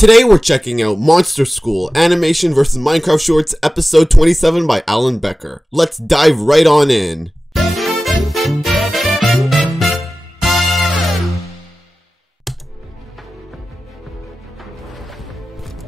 Today we're checking out Monster School Animation vs. Minecraft Shorts episode 27 by Alan Becker. Let's dive right on in.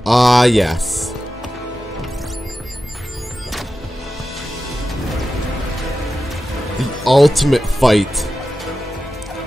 Ah, yes. The ultimate fight.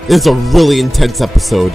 It's a really intense episode.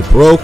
It broke.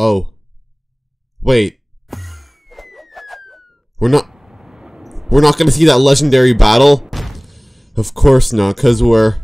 Oh. Wait. We're not... We're not gonna see that legendary battle? Of course not, because we're...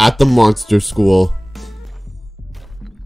At the monster school.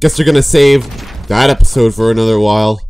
Guess they're gonna save that episode for another while.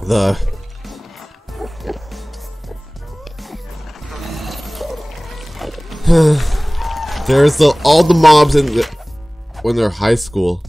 The... There's the, all the mobs in the, when they're high school.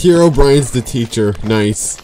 Herobrine's the teacher. Nice.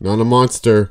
Not a monster.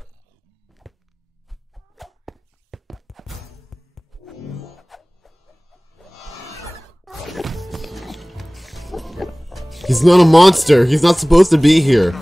He's not a monster. He's not supposed to be here.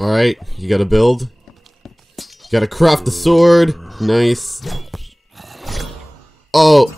Alright, you gotta build. You gotta craft the sword. Nice. Oh.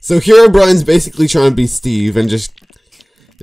So here, Herobrine's basically trying to be Steve and just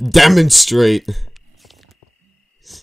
demonstrate.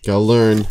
Gotta learn.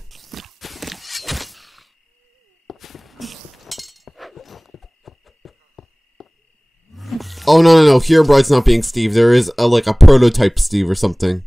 Oh no no no! Herobrine's not being Steve. There is a like a prototype Steve or something.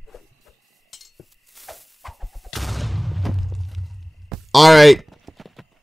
All right.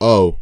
Oh.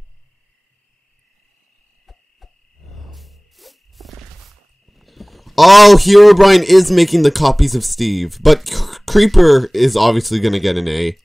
Oh, Herobrine is making the copies of Steve, but C Creeper is obviously gonna get an A.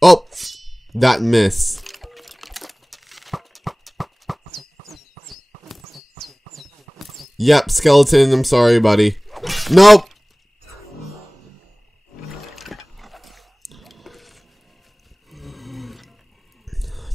Oh, that miss. Yep, skeleton, I'm sorry, buddy. Nope!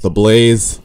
The blaze.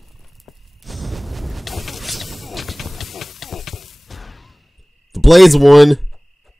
The blaze won.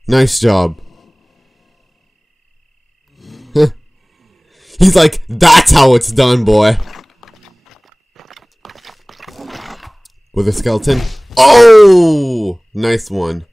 Nice job. He's like, that's how it's done, boy. With a skeleton. Oh! Nice one.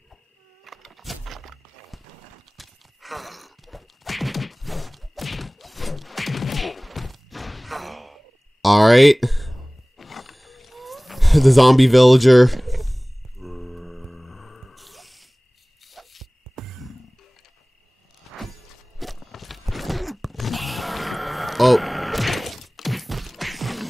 Alright. The zombie villager.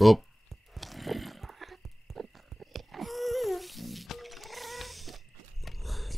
Oh.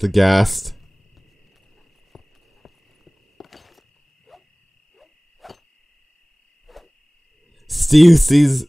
The ghast. Steve sees...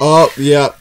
Oh, yep.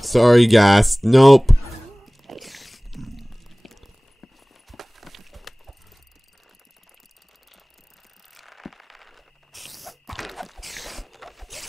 Sorry, ghast. Nope.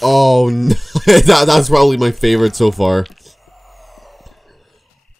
Oh, no. that, that's probably my favorite so far.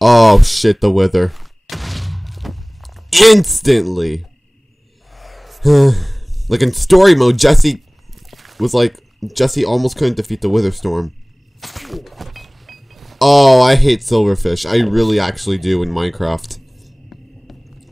Oh, shit, the wither. Instantly. like in story mode, Jesse was like, Jesse almost couldn't defeat the wither storm. Oh, I hate silverfish. I really actually do in Minecraft.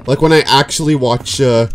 Like when I actually watch, uh,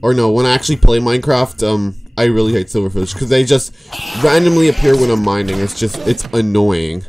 or no, when I actually play Minecraft, um, I really hate silverfish because they just randomly appear when I'm mining. It's just, it's annoying.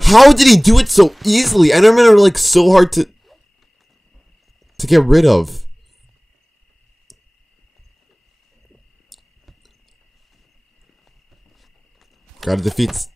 How did he do it so easily? Endermen are like so hard to to get rid of. Gotta defeat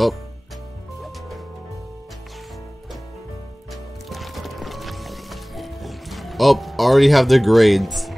Oh. Oh, already have their grades.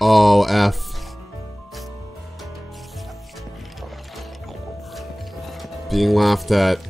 Oh, F. Being laughed at.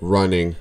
Running.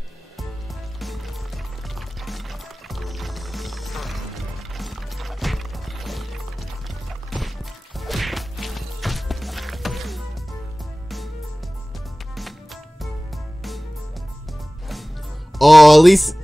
At least...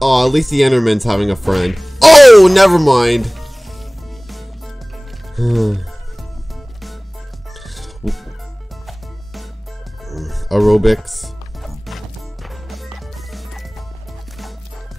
Oh, at least the Enderman's having a friend. Oh, never mind. Aerobics.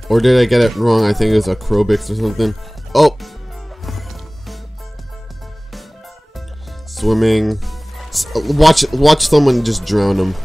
Or did I get it wrong? I think it was acrobics or something. Oh! Swimming. Watch, watch someone just drown him.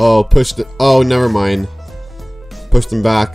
Oh, push it. Oh, never mind. Pushed him back.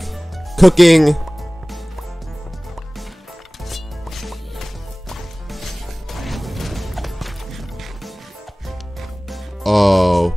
Cooking! Oh.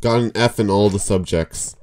Got an F in all the subjects.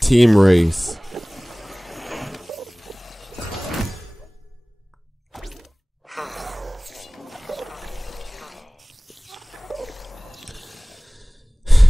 Team race.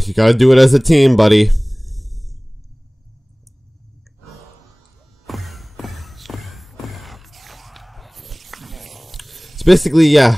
You gotta do it as a team, buddy. It's basically, yeah.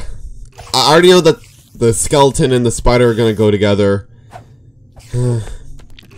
I already know that the skeleton and the spider are gonna go together.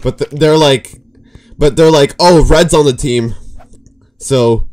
but th they're like but they're like, oh, Red's on the team. So,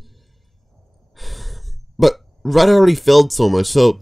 but Red already filled so much. So,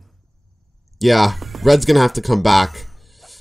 yeah, Red's gonna have to come back.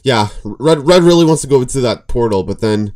Yeah, Red Red really wants to go into that portal, but then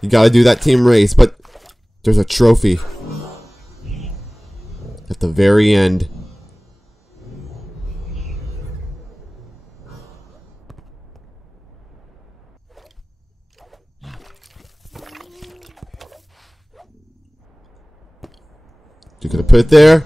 you gotta do that team race. But there's a trophy at the very end. You could have put it there.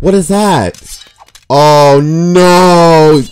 What is that? Oh no!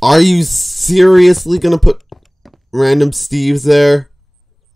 Are you seriously gonna put random Steves there?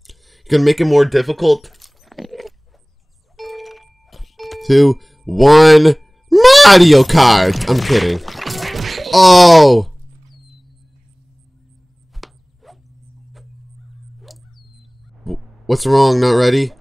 You gonna make it more difficult? Two, one, Mario Kart! I'm kidding. Oh! What's wrong? Not ready?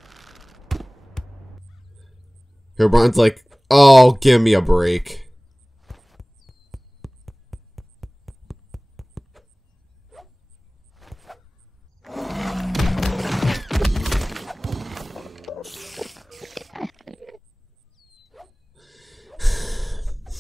Herobrine's like, oh, give me a break.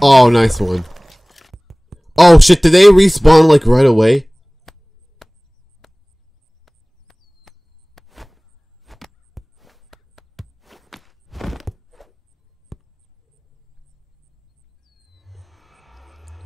Oh, nice one. Oh shit, did they respawn like right away?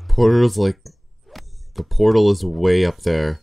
Portal's like... The portal is way up there.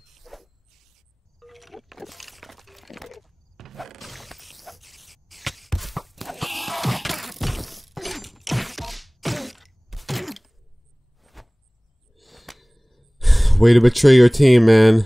Way to betray your team, man.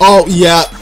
Oh, yeah.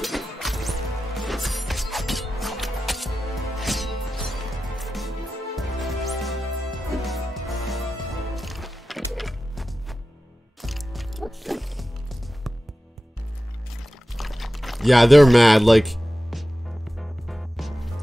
Yeah, they're mad, like...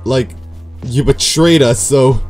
Like, you betrayed us, so...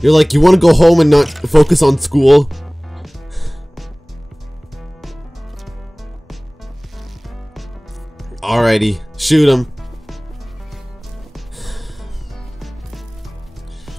You're like, you want to go home and not focus on school? Alrighty, shoot him.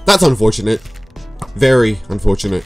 That's unfortunate. Very unfortunate.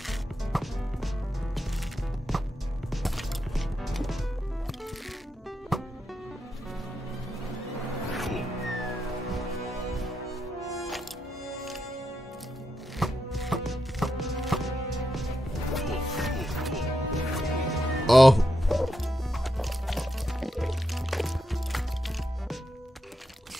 Oh.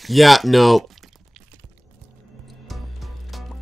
Yeah, no.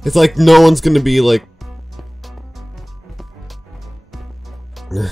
It's like no one's gonna be like...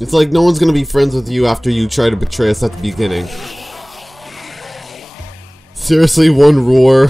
It's like no one's gonna be friends with you after you try to betray us at the beginning. Seriously, one roar.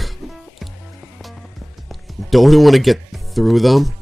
Don't even want to get through them.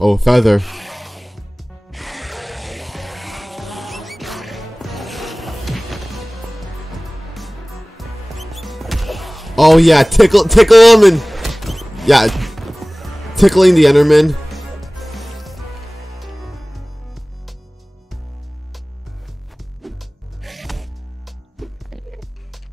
Oh, feather. Oh yeah, tickle tickle him and yeah, tickling the Enderman.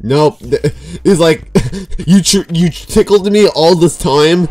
Nope. He's like, you you tickled me all this time.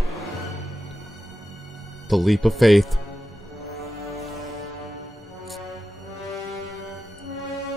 The leap of faith.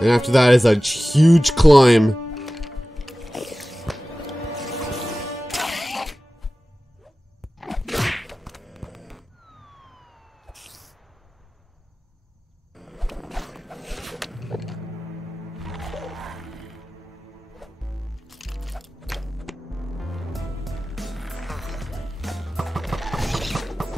And after that is a huge climb.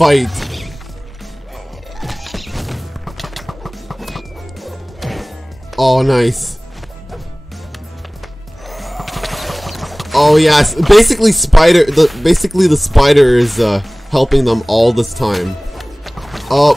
Fight. Oh, nice. Oh yes, basically spider. The basically the spider is uh, helping them all this time. Oh,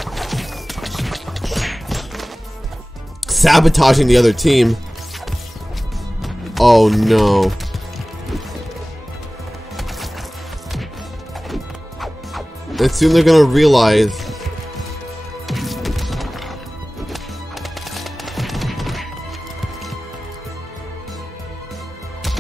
sabotaging the other team. Oh no. And soon they're gonna realize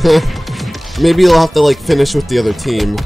Maybe you'll have to like finish with the other team.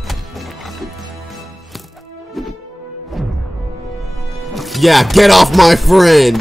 Yeah, get off my friend!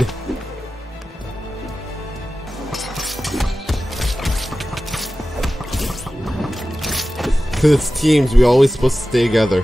Cause it's teams, we're always supposed to stay together.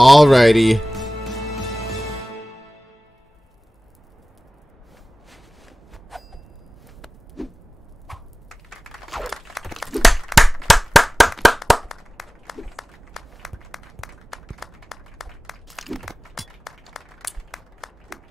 Alrighty.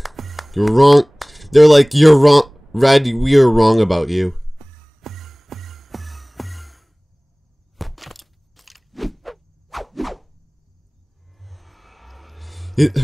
you're wrong. They're like, you're wrong. Red, we are wrong about you.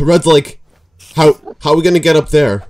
Red's like, How how are we gonna get up there?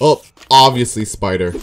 Oh, obviously spider.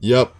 Yep.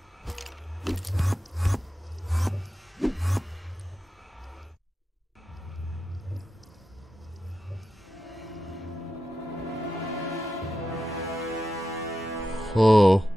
Oh.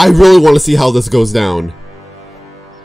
I really want to see how this goes down.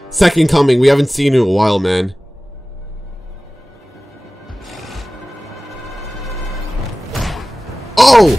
Second Coming, we haven't seen it in a while, man. Oh!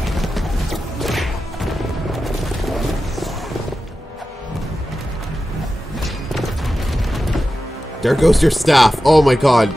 There goes your staff. Oh my god.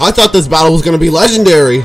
I thought this battle was gonna be legendary.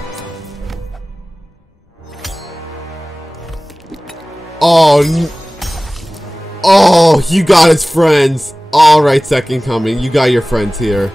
Oh, oh, you got his friends. All right, second coming, you got your friends here.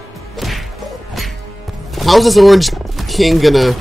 How's this Orange King gonna?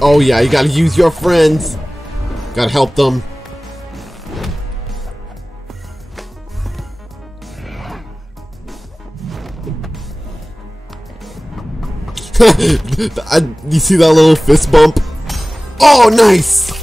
Oh yeah, you gotta use your friends. Gotta help them. you see that little fist bump? Oh, nice!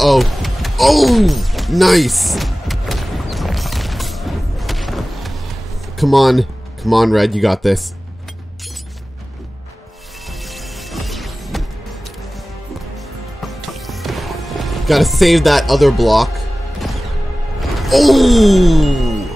Uh-oh. Oh! Nice! Come on. Come on, Red. You got this. Gotta save that other block. Oh!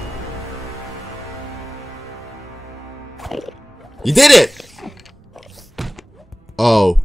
You did it! Oh.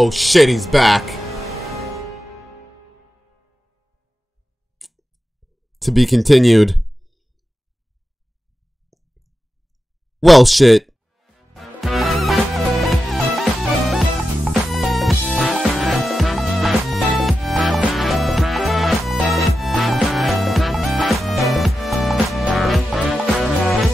Oh shit, he's back. To be continued. Well, shit.